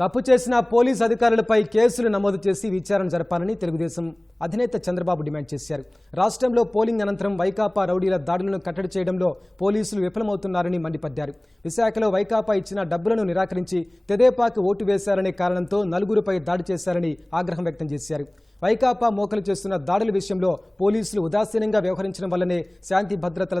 తప్పు చేసిన పోలీసు అధికారులపై కేసులు నమోదు చేసి విచారణ జరపాలని తెలుగుదేశం అధినేత చంద్రబాబు డిమాండ్ చేశారు. రాష్ట్రంలో పోలింగ్ అనంతరం వైకాపా రౌడీల దాడులను కట్టడి చేయడంలో పోలీసులు విఫలమవుతున్నారని మండిపడ్డారు. విశాఖలో వైకాపా ఇచ్చిన డబ్బులను నిరాకరించి తెదేపాకు ఓటు వేశారనే కారణంతో నలుగురుపై దాడి చేశారని ఆగ్రహం వ్యక్తం చేశారు. వైకాపా మోకలు చేస్తున్న దాడుల విషయంలో పోలీసులు ఉదాసీనంగా వ్యవహరించడం వల్లనే శాంతి భద్రతల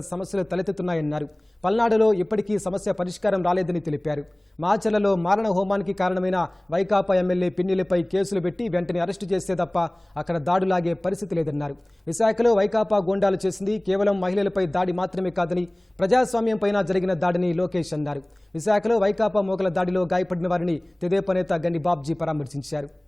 సమస్యలు తలెత్తుతున్నాయన్నారు. పల్నాడులో ఇప్పటికీ సమస్య పరిష్కారం రాలేదని తెలిపారు. మాచర్లలో మారణ హోమానికి కారణమైన వైకాపా ఎమ్మెల్యే పిన్నిలపై కేసులు పెట్టి వెంటనే అరెస్టు చేస్తే తప్ప అక్కడ దాడులాగే పరిస్థితి లేదన్నారు. విశాఖలో వైకాపా గోండాలు చేసింది కేవలం మహిళలపై దాడి మాత్రమే కాదని ప్రజాస్వామ్యంపైన జరిగిన దాడిని లోకేష్ అన్నారు. విశాఖలో వైకాపా మోకల దాడిలో గాయపడిన వారిని తెదేపా నేత గండి బాబ్జీ పరామర్శించారు.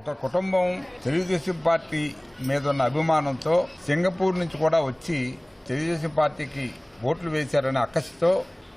ఒక కుటుంబం తెలుగుదేశం పార్టీ మీద ఉన్న అభిమానంతో సింగపూర్ నుంచి కూడా వచ్చి తెలుగుదేశం పార్టీకి ఓట్లు వేశారనే అక్కసితో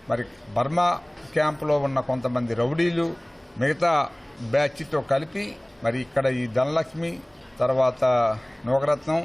మరి బర్మా క్యాంపులో ఉన్న కొంతమంది రౌడీలు మిగతా బ్యాచ్తో కలిపి మరి ఇక్కడ ఈ ధనలక్ష్మి తర్వాత నోగరత్నం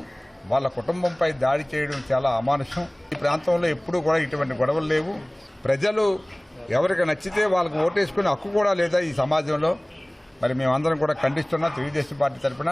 వాళ్ళ కుటుంబంపై దాడి చేయడం చాలా అమానుషం. ఈ ప్రాంతంలో ఎప్పుడూ కూడా ఇటువంటి గొడవలు లేవు. ప్రజలు ఎవరికి నచ్చితే వాళ్ళకు ఓటేసుకునే హక్కు కూడా లేదా ఈ సమాజంలో? మరి మేమందరం కూడా ఖండిస్తున్నాం తెలుగుదేశం పార్టీ తరఫున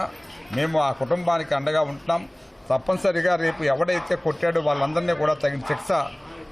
మేము ఆ కుటుంబానికి అండగా ఉంటున్నాం. తప్పనిసరిగా రేపు ఎవడైతే కొట్టాడో వాళ్ళందరినీ కూడా తగిన శిక్ష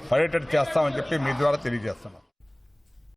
పడేటట్టు చేస్తామని చెప్పి మీ ద్వారా తెలియజేస్తున్నాం.